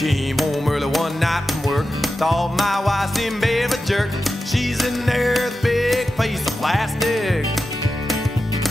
Came home early one night from work. Thought my wife's in bed with a jerk. She's in there, the big piece of plastic.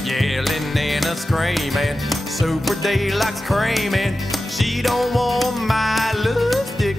Yelling and a screaming. Super D likes creaming. She don't want my love stick.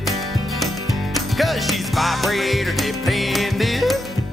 Cause she's vibrator dependent.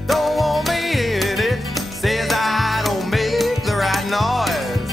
Don't want me in it. Says I don't make the right noise.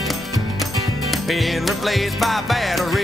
Been replaced by batteries.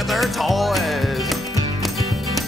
With her toys.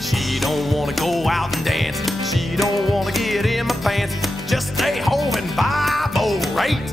She don't wanna go out and dance. She don't wanna get in my pants. Just stay home and vibrate.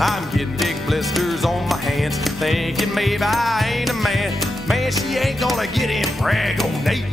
I'm getting big blisters on my hands, thinking maybe I ain't a man. Man, she ain't gonna get impregnate.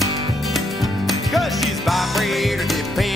Cause she's vibrator dependent.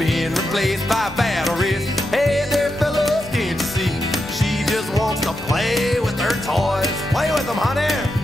Being replaced by batteries. Hey there, fellas, can't you see? She just wants to play with her toys. Play with them, honey.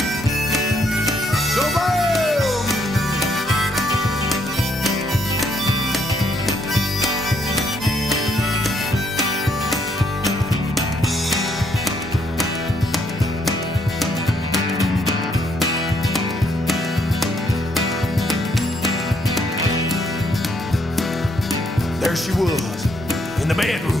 The bedroom.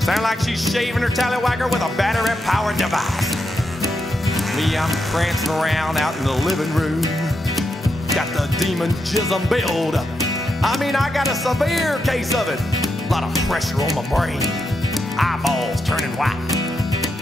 Sound like she's shaving her tallywhacker with a battery-powered device. Me, I'm prancing around out in the living room. Got the demon chism build. I mean, I got a severe case of it. A lot of pressure on my brain. Eyeballs turning white.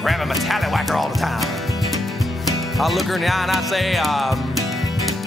Grabbing my tallywhacker all the time. I look her in the eye and I say, um,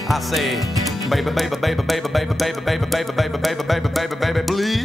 I say, baby, baby, baby, baby, baby, baby, baby, baby, baby, baby, baby, baby, baby, please.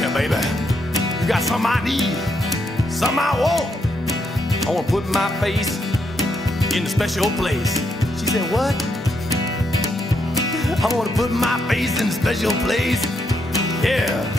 Yeah, baby. You got something I need. Something I want. I want to put my face in a special place. She said, What? I want to put my face in a special place. Yeah.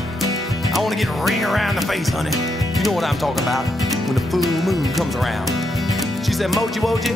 I want to get a ring around the face, honey. You know what I'm talking about when the full moon comes around. She said, Moji Woji,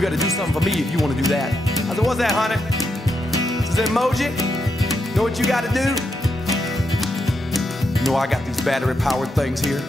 you got to do something for me if you want to do that. I said, What's that, honey? She said, Moji, know what you got to do? You know I got these battery powered things here.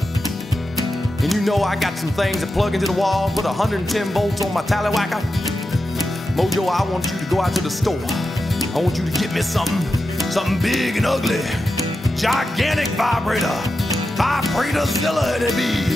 And you know I got some things that plug into the wall, put 110 volts on my tallywhacker. Mojo, I want you to go out to the store. I want you to get me something, something big and ugly. Gigantic vibrator. Vibrator Zilla it be.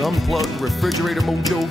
Unplug the refrigerator, Mojo.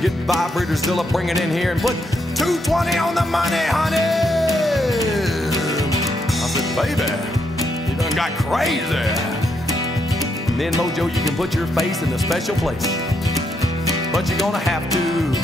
Get Vibrator Zilla, bring it in here and put 220 on the money, honey. I said, baby, you done got crazy. And then, Mojo, you can put your face in a special place. But you're gonna have to,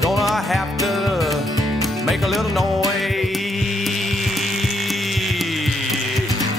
gonna have to make a little noise.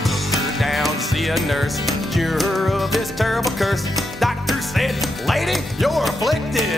Took her down, see a nurse, cure her of this terrible curse. Doctor said, lady, you're afflicted.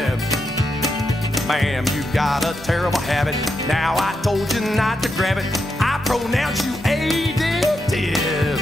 Ma'am, you got a terrible habit. Now I told you not to grab it. I pronounce you addictive.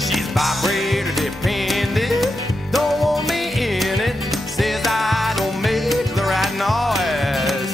She's vibrator dependent. Don't want me in it. Says I don't make the right noise.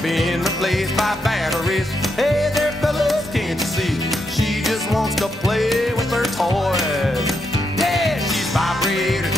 Being replaced by batteries. Hey there, fellas, can't you see? She just wants to play with her toys. Yeah, she's vibrator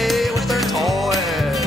play with her toys.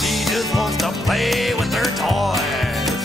She just wants to play with her toys.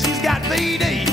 She's got VD.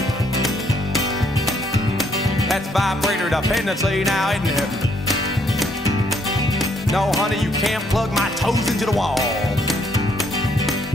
That's vibrator dependency now, isn't it? No, honey, you can't plug my toes into the wall.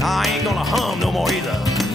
I ain't gonna hum no more either.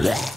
Yeah.